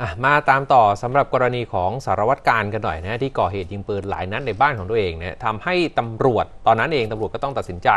อะมาตามต่อสำหรับกรณีของสารวัตรการกันหน่อยนะที่ก่อเหตุยิงปืนหลายนัดในบ้านของตัวเองเนี่ยทำให้ตำรวจตอนนั้นเองตำรวจก็ต้องตัดสินใจ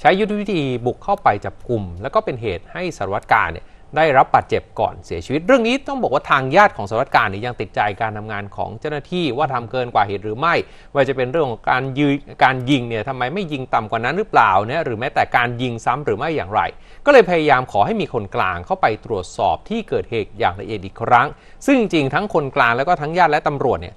ใช้ยุทธวิธีบุกเข้าไปจับกลุ่ม แล้วก็เป็นเหตุให้สารวัตรการเนี่ย ได้รับบาดเจ็บก่อนเสียชีวิต เรื่องนี้ต้องบอกว่าทางญาติของสารวัตรการนี่ยังติดใจการทำงานของเจ้าหน้าที่ว่าทำเกินกว่าเหตุหรือไม่ ว่าจะเป็นเรื่องของการยืการยิงเนี่ยทำไมไม่ยิงต่ำกว่านั้นหรือเปล่าเนี่ยหรือแม้แต่การยิงซ้ำหรือไม่อย่างไร ก็เลยพยายามขอให้มีคนกลางเข้าไปตรวจสอบที่เกิดเหตุอย่างละเอียดอีกครั้ง ซึ่งจริงๆทั้งคนกลางแล้วก็ทั้งญาติและตำรวจเนี่ย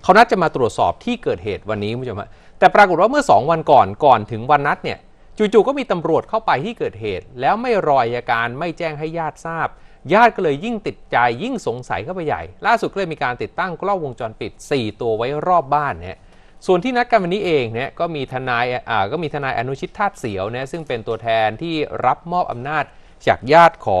เขานัดจะมาตรวจสอบที่เกิดเหตุวันนี้คุณผู้ชมฮะแต่ปรากฏว่าเมื่อ 2 วันก่อนก่อนถึงวันนัดเนี่ย จู่ๆก็มีตำรวจเข้าไปที่เกิดเหตุ แล้วไม่รอยอัยการไม่แจ้งให้ญาติทราบ ญาติก็เลยยิ่งติดใจยิ่งสงสัยเข้าไปใหญ่ ล่าสุดก็เลยมีการติดตั้งกล้องวงจรปิด 4 ตัวไว้รอบบ้านเนี่ยส่วนที่นัดกันวันนี้เองเนี่ยก็มีทนายอ่าก็มีทนายอนุชิตธาตุเสียวเนี่ยซึ่งเป็นตัวแทนที่รับมอบอำนาจจากญาติขอ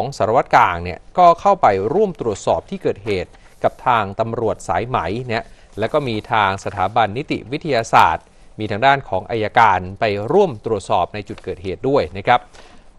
งสารวัตรกลางเนี่ยก็เข้าไปร่วมตรวจสอบที่เกิดเหตุ กับทางตำรวจสายไหมเนี่ยแล้วก็มีทางสถาบันนิติวิทยาศาสตร์ มีทางด้านของอายการไปร่วมตรวจสอบในจุดเกิดเหตุด้วยนะครับ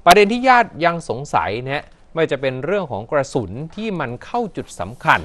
ประเด็นที่ญาติยังสงสัยเนี่ยไม่จะเป็นเรื่องของกระสุนที่มันเข้าจุดสำคัญ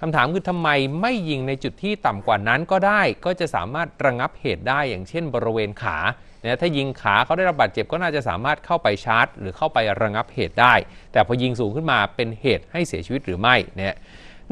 คำถามคือทำไมไม่ยิงในจุดที่ต่ำกว่านั้นก็ได้ ก็จะสามารถระงับเหตุได้อย่างเช่น บริเวณขาเนี่ยถ้ายิงขาเขาได้รับบาดเจ็บก็น่าจะสามารถเข้าไปชาร์จ หรือเข้าไประงับเหตุได้ แต่พอยิงสูงขึ้นมาเป็นเหตุให้เสียชีวิตหรือไม่เนี่ย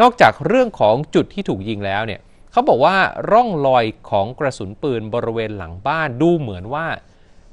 นอกจากเรื่องของจุดที่ถูกยิงแล้วเนี่ย เขาบอกว่าร่องรอยของกระสุนปืนบริเวณหลังบ้านดูเหมือนว่า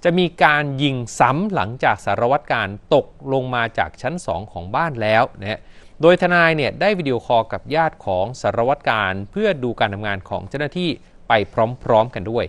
จะมีการยิงซ้ำหลังจากสารวัตรการตกลงมาจากชั้น 2 ของบ้านแล้วนะฮะโดยทนายเนี่ยได้วิดีโอคอลกับญาติของสารวัตรการเพื่อดูการทำงานของเจ้าหน้าที่ไปพร้อมๆกันด้วย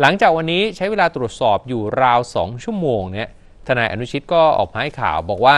หลังจากวันนี้ใช้เวลาตรวจสอบอยู่ราว 2 ชั่วโมงเนี่ยทนายอนุชิตก็ออกมาให้ข่าวบอกว่า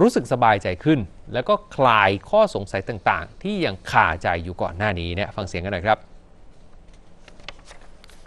รู้สึกสบายใจขึ้น แล้วก็คลายข้อสงสัยต่างๆ ที่ยังคาใจอยู่ก่อนหน้านี้เนี่ยฟังเสียงกันหน่อยครับ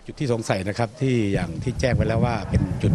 จุดที่สงสัยนะครับที่อย่างที่แจ้งไว้แล้วว่าเป็นจุด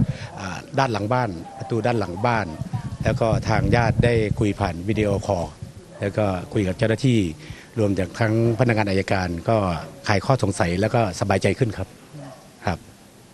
ด้านหลังบ้าน ประตูด้านหลังบ้าน แล้วก็ทางญาติได้คุยผ่านวิดีโอคอลแล้วก็คุยกับเจ้าหน้าที่รวมจากทั้งพนักงานอายการก็คลายข้อสงสัยแล้วก็สบายใจขึ้นครับ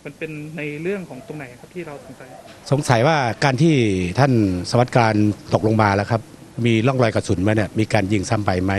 มันเป็นในเรื่องของตรงไหนครับที่เราสงสัย สงสัยว่าการที่ท่านสวัสดิการตกลงมาแล้วครับ มีร่องรอยกระสุนไหมเนี่ยมีการยิงซ้ำไปไหม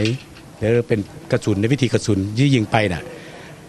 หรือเป็นกระสุนในวิธีกระสุนที่ยิงไปน่ะ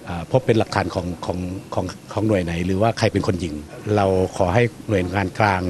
อ่าพบเป็นหลักฐานของของของของหน่วยไหน หรือว่าใครเป็นคนยิง เราขอให้หน่วยงานกลาง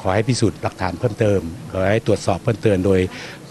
ขอให้พิสูจน์หลักฐานเพิ่มเติม ขอให้ตรวจสอบเพิ่มเติมโดย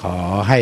ขอให้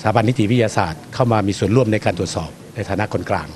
สถาบันนิติวิทยาศาสตร์ เข้ามามีส่วนร่วมในการตรวจสอบในฐานะคนกลาง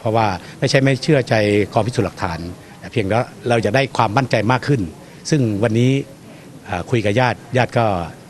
เพราะว่าไม่ใช่ไม่เชื่อใจกองพิสูจน์หลักฐานแต่เพียงแล้วเราจะได้ความมั่นใจมากขึ้น ซึ่งวันนี้คุยกับญาติญาติก็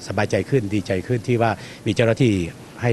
สบายใจขึ้นดีใจขึ้นที่ว่ามีเจ้าหน้าที่ให้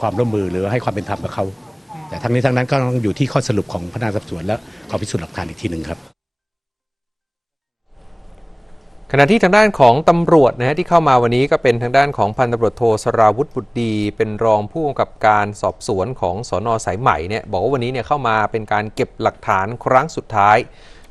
ความร่วมมือหรือให้ความเป็นธรรมกับเขาแต่ทั้งนี้ทั้งนั้นก็ต้องอยู่ที่ข้อสรุปของพนักงานสอบสวนและกองพิสูจน์หลักฐานอีกทีหนึ่งครับ ขณะที่ทางด้านของตำรวจนะฮะที่เข้ามาวันนี้ก็เป็นทางด้านของพันตำรวจโทสราวุฒิบุตรดี เป็นรองผู้กำกับการสอบสวนของสอนอสายใหม่เนี่ยบอกว่าวันนี้เนี่ยเข้ามาเป็นการเก็บหลักฐานครั้งสุดท้าย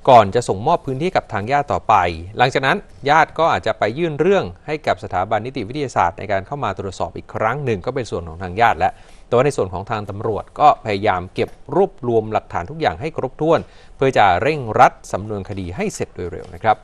ก่อนจะส่งมอบพื้นที่กับทางญาติต่อไป หลังจากนั้นญาติก็อาจจะไปยื่นเรื่องให้กับสถาบันนิติวิทยาศาสตร์ในการเข้ามาตรวจสอบอีกครั้งหนึ่งก็เป็นส่วนของทางญาติและแต่ว่าในส่วนของทางตำรวจก็พยายามเก็บรวบรวมหลักฐานทุกอย่างให้ครบถ้วน เพื่อจะเร่งรัดสำนวนคดีให้เสร็จโดยเร็วนะครับ